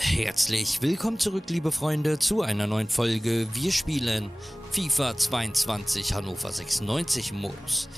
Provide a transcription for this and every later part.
Herzlich willkommen zurück, liebe Freunde, zu einer neuen Folge. Wir spielen FIFA 22 Hannover 96 Modus.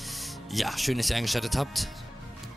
Ja, schön, dass ihr eingeschaltet habt.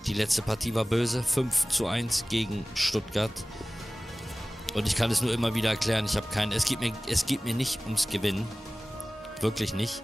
Die letzte Partie war böse. 5 zu 1 gegen Stuttgart. Und ich kann es nur immer wieder erklären. Ich habe keinen. Es geht mir, es geht mir nicht ums Gewinnen. Wirklich nicht.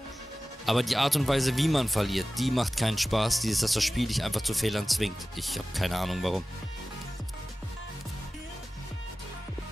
Aber die Art und Weise, wie man verliert, die macht keinen Spaß. Dieses, dass das Spiel dich einfach zu Fehlern zwingt. Ich habe keine Ahnung warum.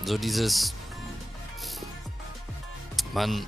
So dieses. Man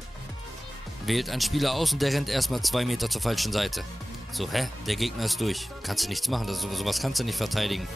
wählt einen Spieler aus und der rennt erstmal zwei Meter zur falschen Seite. So, hä? Der Gegner ist durch. Kannst du nichts machen. Das, sowas kannst du nicht verteidigen.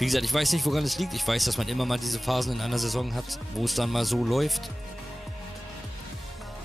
Wie gesagt, ich weiß nicht, woran es liegt. Ich weiß, dass man immer mal diese Phasen in einer Saison hat, wo es dann mal so läuft.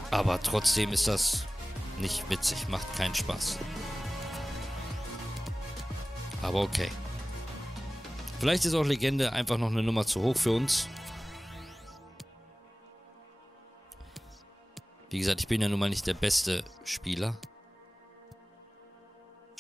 Aber trotzdem ist das nicht witzig. Macht keinen Spaß. Aber okay. Vielleicht ist auch Legende einfach noch eine Nummer zu hoch für uns. Wie gesagt, ich bin ja nun mal nicht der beste Spieler.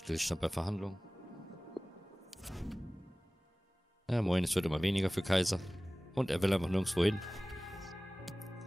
Stillstand bei Verhandlungen. Ja, moin, es wird immer weniger für Kaiser. Und er will einfach nirgendwo hin.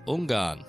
Ungarn.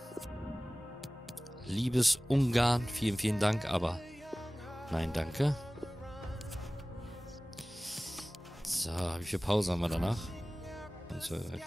Liebes Ungarn, vielen, vielen Dank, aber nein, danke. So, wie viel Pause haben wir danach? Also, okay.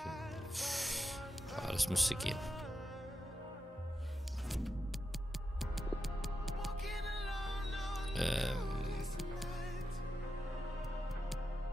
Ah, das müsste gehen. Ähm.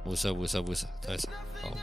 Wo ist er, wo ist er, wo ist er? Da ist er. Oh.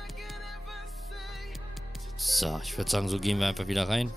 So, ich würde sagen, so gehen wir einfach wieder rein.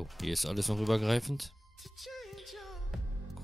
Jo, hier ist alles noch übergreifend.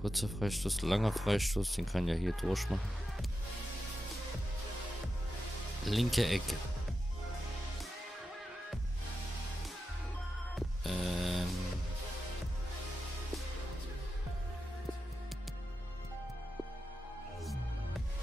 Kurzer Freistoß, langer Freistoß, den kann ja hier durchmachen. Linke Ecke. Ähm.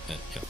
Äh, ja.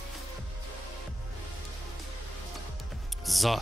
So,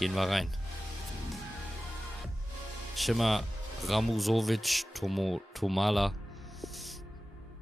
gehen wir rein. Schimmer Ramusovic Tomo, Tomala.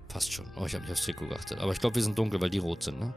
Passt schon. Oh, ich habe nicht aufs Trikot geachtet. Aber ich glaube, wir sind dunkel, weil die rot sind, ne?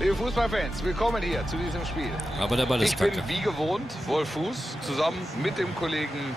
Liebe Fußballfans, willkommen hier zu diesem Spiel. Aber der Ball ist Ich kacke. bin wie gewohnt Wolf Fuß. Zusammen mit dem Kollegen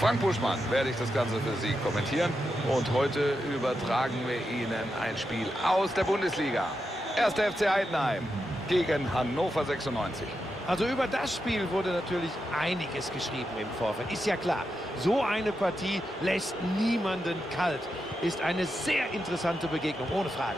Frank Buschmann werde ich das Ganze für Sie kommentieren. Und heute übertragen wir Ihnen ein Spiel aus der Bundesliga. 1. FC Heidenheim gegen Hannover 96. Also über das Spiel wurde natürlich einiges geschrieben im Vorfeld. Ist ja klar, so eine Partie lässt niemanden kalt. Ist eine sehr interessante Begegnung, ohne Frage.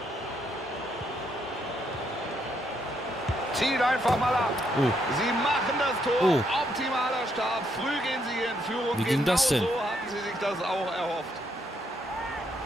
Zieht einfach mal ab. Oh. Sie machen das Tor. Oh. Optimaler Start. Früh gehen Sie hier in Führung. Wie ging das denn? Genau So hatten Sie sich das auch erhofft.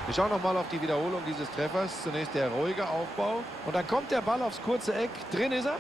Wir schauen noch mal auf die Wiederholung dieses Treffers. Zunächst der ruhige Aufbau. Und dann kommt der Ball aufs kurze Eck. Drin ist er.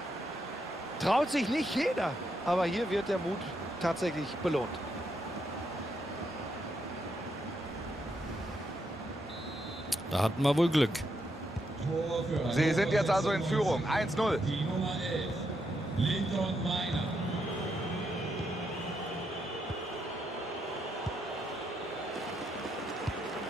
Traut sich nicht jeder. Aber hier wird der Mut tatsächlich belohnt. Da hatten wir wohl Glück. Sie sind jetzt also in Führung. 1-0. Die Nummer 11, Linton Meiner.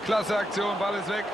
Klasse Aktion, Ball ist weg.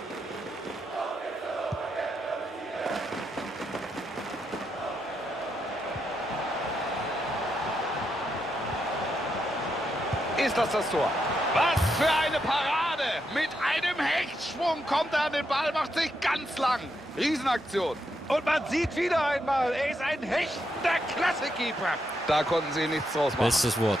Das das Tor? Was für eine Parade! Mit einem Hechtsprung kommt er an den Ball, macht sich ganz lang. Riesenaktion. Und man sieht wieder einmal, er ist ein hechtender Klassekeeper. Da konnten sie nichts draus machen. Bestes Wort.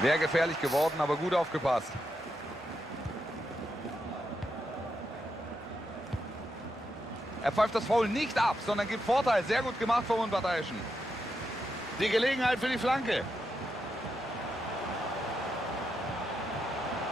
Wäre gefährlich geworden, aber gut aufgepasst. Er pfeift das Foul nicht ab, sondern gibt Vorteil. Sehr gut gemacht vom Unparteiischen. Die Gelegenheit für die Flanke.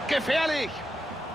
Gefährlich!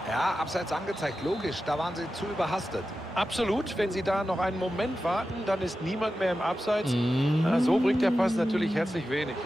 Ja, abseits angezeigt. Logisch, da waren sie zu überhastet. Absolut, wenn Sie da noch einen Moment warten, dann ist niemand mehr im Abseits. Na, so bringt der Pass natürlich herzlich wenig.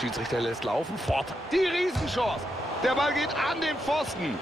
Schiedsrichter lässt laufen. Vorteil. Die Riesenchance. Der Ball geht an den Pfosten.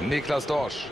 Niklas Dorsch.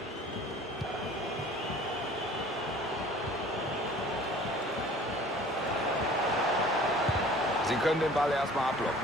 Sie können den Ball erstmal abblocken.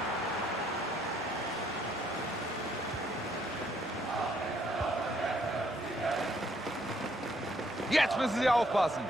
Jetzt müssen Sie aufpassen.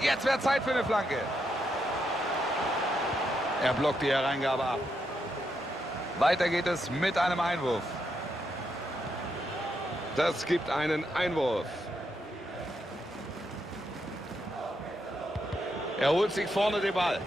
Jetzt wäre Zeit für eine Flanke. Er blockt die Hereingabe ab. Weiter geht es mit einem Einwurf. Das gibt einen Einwurf. Er holt sich vorne den Ball.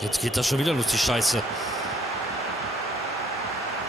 Jetzt geht das schon wieder los, die Scheiße.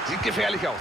Sieht gefährlich aus.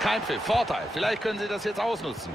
Kein Pfiff, Vorteil. Vielleicht können Sie das jetzt ausnutzen.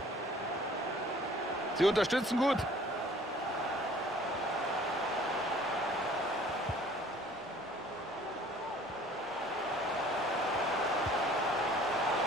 Sie unterstützen gut.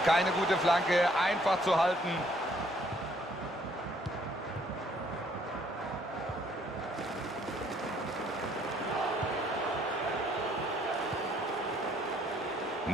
Keine gute Flanke, einfach zu halten.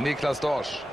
Niklas Dorsch.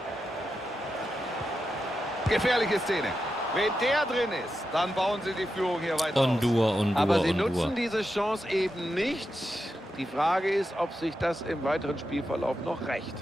Gefährliche Szene. Wenn der drin ist, dann bauen sie die Führung hier weiter aus. Ondur, Ondur, Aber sie Ondur. nutzen diese Chance eben nicht. Die Frage ist, ob sich das im weiteren Spielverlauf noch rächt.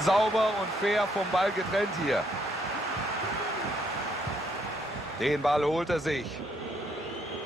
Sauber und fair vom Ball getrennt hier. Den Ball holt er sich.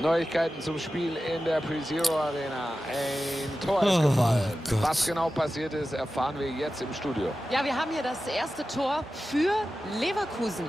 Neuigkeiten zum Spiel in der Pre-Zero Arena. Ein Tor ist Oh, gefallen. Gott. Was genau passiert ist, erfahren wir jetzt im Studio. Ja, wir haben hier das erste Tor für Leverkusen.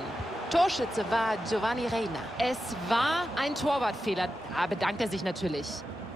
Torschütze war Giovanni Reina. Es war ein Torwartfehler, da bedankt er sich natürlich.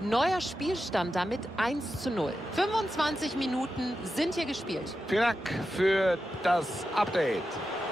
Neuer Spielstand damit 1 zu 0. 25 Minuten sind hier gespielt. Vielen Dank für das Update.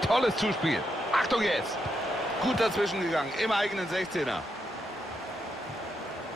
Tolles Zuspiel. Achtung jetzt. Gut dazwischen gegangen. Im eigenen 16er.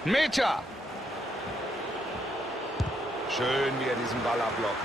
Mecha. Schön, wie er diesen Ball abblockt.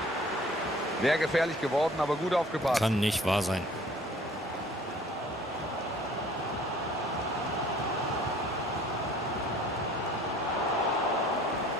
Wäre gefährlich geworden, aber gut aufgepasst. Kann nicht wahr sein.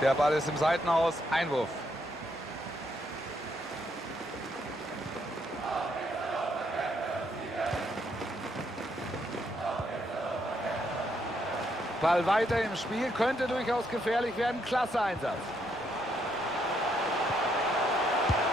Der Ball ist im Seitenhaus. Einwurf. Ball weiter im Spiel, könnte durchaus gefährlich werden. Klasse Einsatz.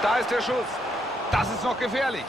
Da ist der Schuss. Das ist noch gefährlich.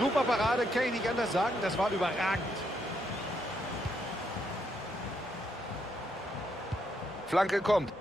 Super Parade, kann ich nicht anders sagen. Das war überragend. Flanke kommt.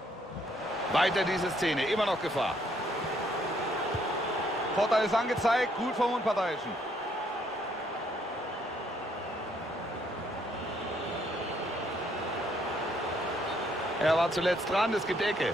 Weiter diese Szene. Immer noch Gefahr. Vorteil ist angezeigt. Gut vom Unparteiischen. Er war zuletzt dran. Es gibt Ecke.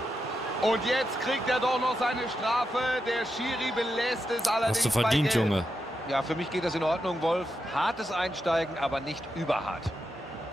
Und jetzt kriegt er doch noch seine Strafe. Der Schiri belässt es allerdings Hast du verdient. Junge. Ja, für mich geht das in Ordnung, Wolf. Hartes Einsteigen, aber nicht überhart.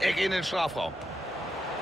Ecke in den Strafraum.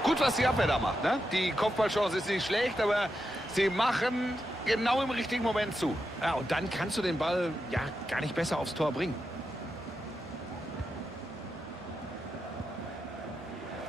Gut, was die Abwehr da macht. Ne? Die Kopfballchance ist nicht schlecht, aber sie machen genau im richtigen Moment zu. Ja, und dann kannst du den Ball ja gar nicht besser aufs Tor bringen.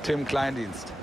Tim Kleindienst.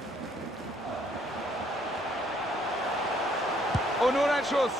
Und nun ein Schuss.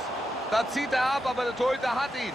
Da zieht er ab, aber der Torhüter hat ihn.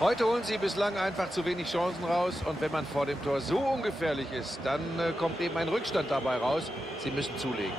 Heute holen sie bislang einfach zu wenig Chancen raus. Und wenn man vor dem Tor so ungefährlich ist, dann äh, kommt eben ein Rückstand dabei raus. Sie müssen zulegen.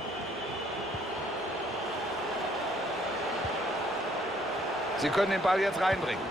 Sie können den Ball jetzt reinbringen.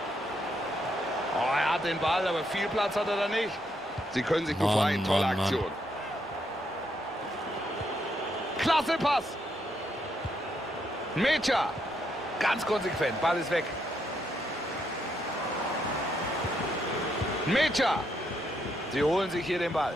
Oh, er hat den Ball, aber viel Platz hat er da nicht. Sie können sich Mann, befreien. Tolle Mann, Mann. Aktion. Klasse Pass. Mecha. Ganz konsequent. Ball ist weg. Mecha. Sie holen sich hier den Ball.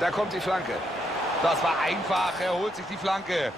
Da kommt die Flanke. Das war einfach. Er holt sich die Flanke.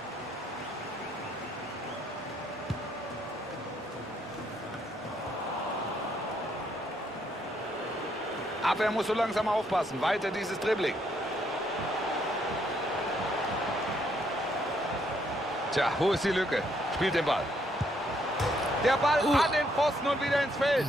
Abwehr muss so langsam aufpassen. Weiter dieses Dribbling. Tja, wo ist die Lücke? Spielt den Ball. Der Ball Oh. an den Pfosten und wieder ins Feld.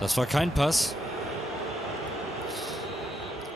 Das war kein Pass.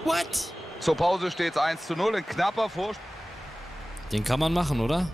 What? Zur Pause steht es 1 zu 0. Ein knapper Vorsprung. Den kann man machen, oder?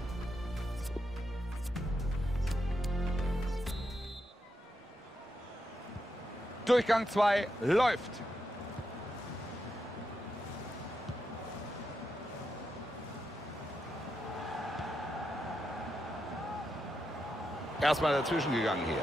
Durchgang 2 läuft. Erstmal dazwischen gegangen hier.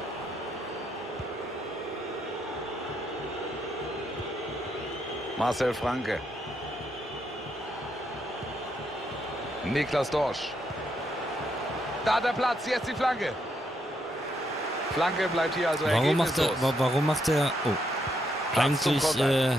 Marcel Franke. Niklas Dorsch. Da hat er Platz, jetzt die Flanke. Flanke bleibt hier also Warum macht er, warum macht er, oh, Platz eigentlich äh,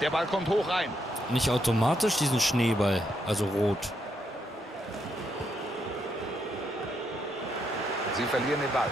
Der Ball kommt hoch rein. nicht automatisch diesen Schneeball, also rot. Sie verlieren den Ball.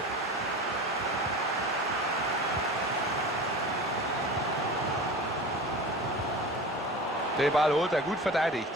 Den Ball holt er gut verteidigt.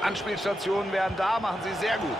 Anspielstationen werden da, machen sie sehr gut.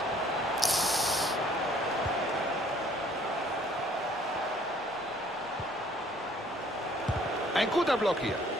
Ein guter Block hier.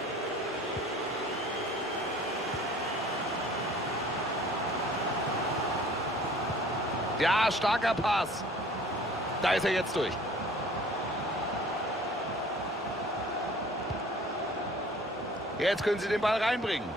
Ja, starker Pass. Da ist er jetzt durch. Jetzt können sie den Ball reinbringen.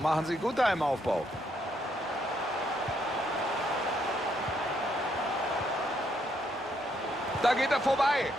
Machen sie gut da im Aufbau. Da geht er vorbei.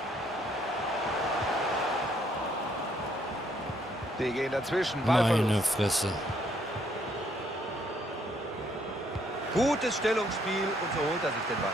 Die gehen dazwischen. Ballverlust. Meine Fresse. Gutes Stellungsspiel und so holt er sich den Ball.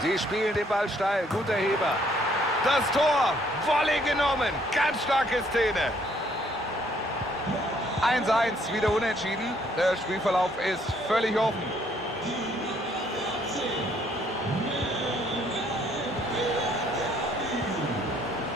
Sie spielen den Ball steil. Guter Heber. Das Tor. Volley genommen. Ganz starke Szene. 1-1. Wieder unentschieden. Der Spielverlauf ist völlig offen.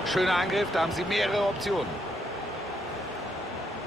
Schöner Angriff. Da haben sie mehrere Optionen.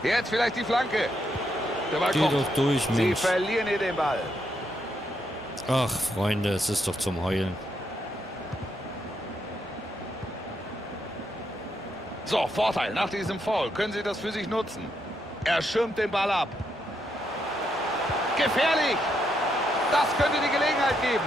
Jetzt vielleicht die Flanke. Der Ball Geh kommt. doch durch, Sie Mensch. verlieren hier den Ball. Ach, Freunde, es ist doch zum Heulen. So, Vorteil nach diesem Foul. Können Sie das für sich nutzen? Er schirmt den Ball ab. Gefährlich! Das könnte die Gelegenheit geben.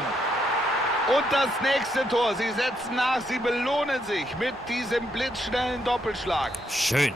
Und das nächste Tor. Sie setzen nach, sie belohnen sich mit diesem blitzschnellen Doppelschlag. Schön.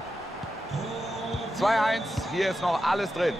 2-1, hier ist noch alles drin.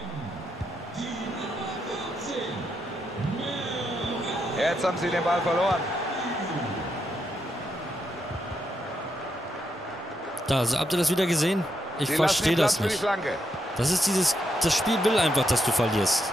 Jetzt haben sie den Ball verloren. Da, also, habt ihr das wieder gesehen? Ich Sie verstehe das nicht. Das ist dieses, das Spiel will einfach, dass du verlierst.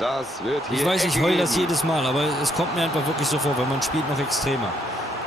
Das wird hier Ich weiß, ich Ecke heul das jedes Mal, aber es kommt mir einfach wirklich so vor, wenn man spielt noch extremer.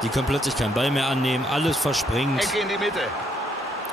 Die können plötzlich keinen Ball mehr annehmen, alles verspringt. Ecke in die Mitte.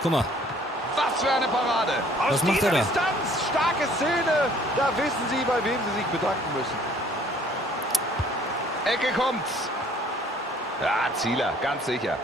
Guck mal, Was für eine Parade. Aus Was macht dieser er da? Distanz, starke Szene. Da wissen Sie, bei wem Sie sich bedanken müssen. Ecke kommt's. Ja, Zieler, ganz sicher.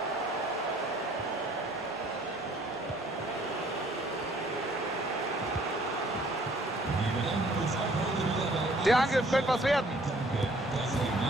Der Angriff könnte was werden.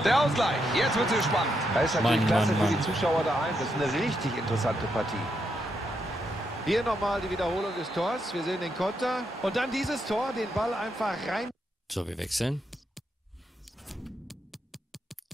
Der Ausgleich. Jetzt wird es spannend. Da ist natürlich Mann, klasse Mann, für Mann. die Zuschauer daheim. Das ist eine richtig interessante Partie. Hier nochmal die Wiederholung des Tors. Wir sehen den Konter. Und dann dieses Tor, den Ball einfach rein. so, wir wechseln.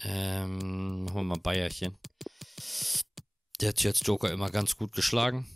Ähm, machen wir mal Bayerchen. Der hat jetzt Joker immer ganz gut geschlagen.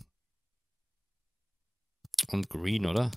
Und Green, oder?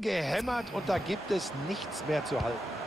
gehämmert und da gibt es nichts mehr zu halten.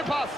Pass.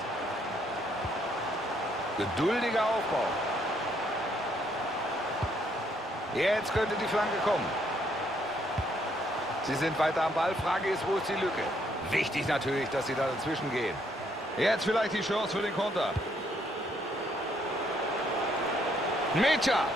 Geduldiger Aufbau. Jetzt könnte die Flanke kommen. Sie sind weiter am Ball. Frage ist, wo ist die Lücke? Wichtig natürlich, dass sie da dazwischen gehen. Jetzt vielleicht die Chance für den Konter. Mecha.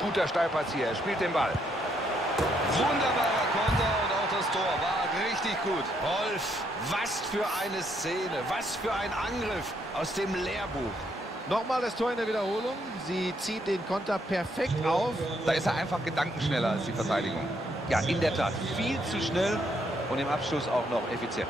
Guter Steilpass hier. Er spielt den Ball. Wunderbarer Konter und auch das Tor war richtig gut. Wolf, was für eine Szene, was für ein Angriff aus dem Lehrbuch. Nochmal das Tor in der Wiederholung. Sie zieht den Konter perfekt auf. Da ist er einfach gedankenschneller als die Verteidigung. Ja, in der Tat. Viel zu schnell und im Abschluss auch noch effizient.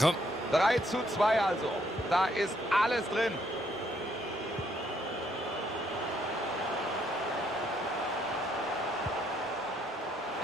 Komm. 3 zu 2 also. Da ist alles drin.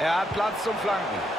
Er hat Platz zum Flanken.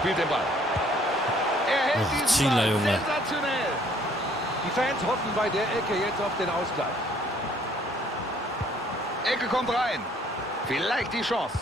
Spielt den Ball. Er hält Och, diesen Zieler, Ball Junge. sensationell. Die Fans hoffen bei der Ecke jetzt auf den Ausgleich. Ecke kommt rein. Vielleicht die Chance.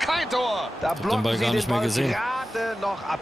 Kein Tor. Da den blocken Ball sie gar den nicht mehr Ball gesehen. gerade noch ab.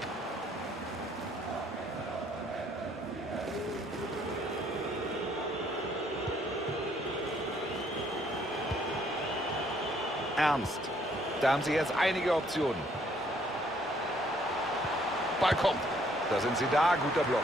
Ernst. Da haben sie jetzt einige Optionen. Ball kommt. Da sind sie da. Guter Block.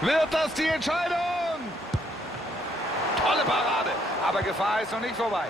Wird das die Entscheidung? Tolle Parade. Aber Gefahr ist noch nicht vorbei.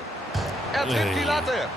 Er trifft die. Latte.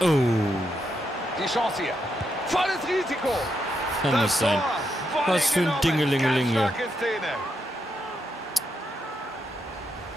Oh. Die Chance hier. Volles Risiko. Kann Das nicht sein. Was für ein. Dingelingeling hier. Ganz.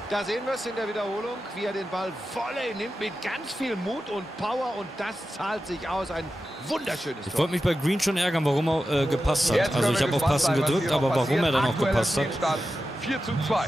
Da sehen wir es in der Wiederholung, wie er den Ball volley nimmt mit ganz viel Mut und Power und das zahlt sich aus. Ein wunderschönes Ich Tor. wollte mich bei Green schon ärgern, warum er äh, gepasst hat. Also ich habe auf Passen sein, gedrückt, aber warum er dann auch gepasst hat. Spielstand 4 zu 2.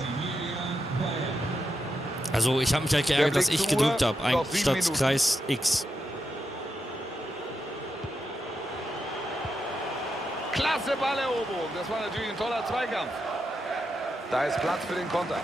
Also ich habe mich halt geärgert, dass ich gedrückt habe, statt Minuten. Kreis X. Klasse Balleroberung. Das war natürlich ein toller Zweikampf. Da ist Platz für den Konter.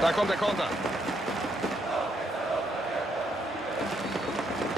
Da kommt der Konter.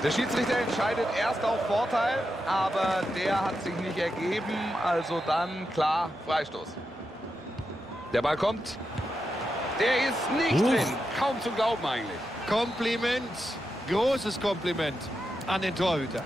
Der Schiedsrichter entscheidet erst auf Vorteil, aber der hat sich nicht ergeben. Also dann klar Freistoß. Der Ball kommt. Der ist nicht Huch. drin. Kaum zu glauben eigentlich. Kompliment, großes Kompliment an den Torhüter.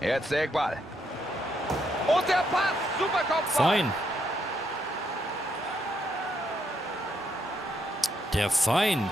Jetzt der Eckball. Und der Pass. Super Kopfball. Fein. Der Fein.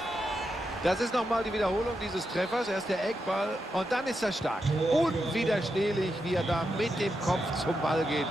Das ist nochmal die Wiederholung dieses Treffers. Erst der Eckball und dann ist er stark. Unwiderstehlich, wie er da mit dem Kopf zum Ball geht.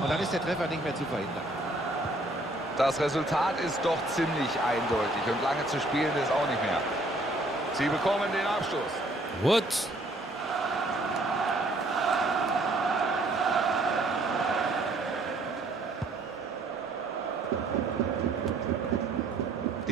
Und dann ist der Treffer nicht mehr zu verhindern. Das Resultat ist doch ziemlich eindeutig und lange zu spielen ist auch nicht mehr. Sie bekommen den Abstoß. What?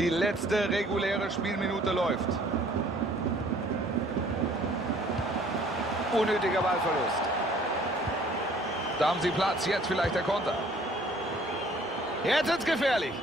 Die letzte reguläre Spielminute läuft. Unnötiger Ballverlust. Da haben sie Platz. Jetzt vielleicht der Konter. Jetzt wird's gefährlich.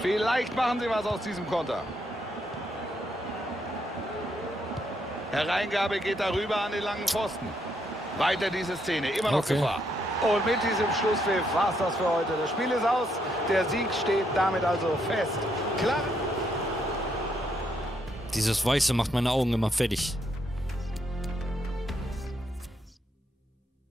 Vielleicht machen sie was aus diesem Konter. Hereingabe geht darüber an den langen Pfosten. Weiter diese Szene. Immer noch Okay. Gefahr. Und mit diesem Schlusspfiff war's das für heute. Das Spiel ist aus. Der Sieg steht damit also fest. Klar, Dieses Weiße macht meine Augen immer fertig.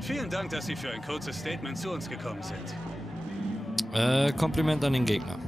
Vielen Dank, dass Sie für ein kurzes Statement zu uns gekommen sind. Äh, Kompliment an den Gegner.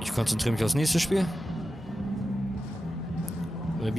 Ich konzentriere mich aufs nächste Spiel. Oder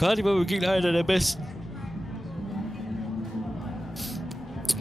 Cardi war gegen einer der besten.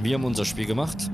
Wir haben unser Spiel gemacht.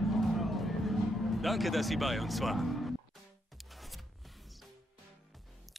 Danke, dass Sie bei uns waren.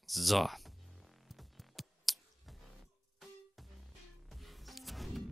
So.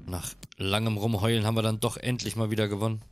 Nach langem Rumheulen haben wir dann doch endlich mal wieder gewonnen.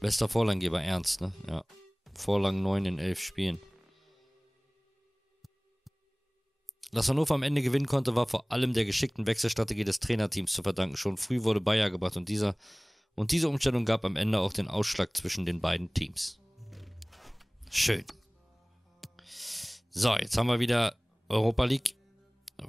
Bester Vorlagengeber, Ernst, ne? Ja. Vorlagen 9 in 11 Spielen. Dass Hannover am Ende gewinnen konnte, war vor allem der geschickten Wechselstrategie des Trainerteams zu verdanken. Schon früh wurde Bayer gebracht und dieser und diese Umstellung gab am Ende auch den Ausschlag zwischen den beiden Teams. Schön. So, jetzt haben wir wieder Europa League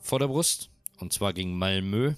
vor der Brust. Und zwar gegen Malmö.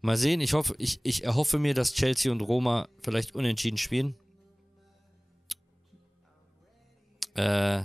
Mal sehen, ich hoffe, ich, ich erhoffe mir, dass Chelsea und Roma vielleicht unentschieden spielen. Äh,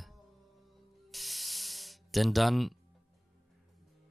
denn dann,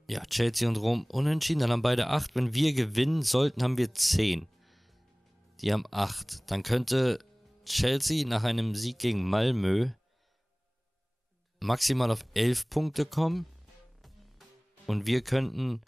ja, Chelsea und Rom unentschieden, dann haben beide 8. Wenn wir gewinnen sollten, haben wir 10. Die haben 8. Dann könnte Chelsea nach einem Sieg gegen Malmö maximal auf 11 Punkte kommen. Und wir könnten,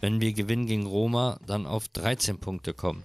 wenn wir gewinnen gegen Roma, dann auf 13 Punkte kommen.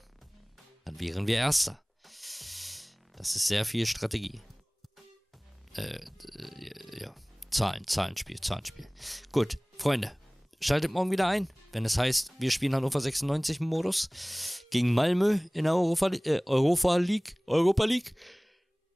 Dann wären wir Erster. Das ist sehr viel Strategie. Äh, ja. Zahlen, Zahlenspiel, Zahlenspiel. Gut, Freunde, schaltet morgen wieder ein, wenn es heißt, wir spielen Hannover 96 im Modus gegen Malmö in der Europa, äh, Europa League. Europa League.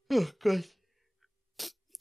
Oh Gott.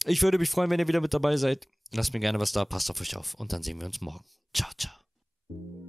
Ich würde mich freuen, wenn ihr wieder mit dabei seid. Lasst mir gerne was da, passt auf euch auf und dann sehen wir uns morgen. Ciao, ciao.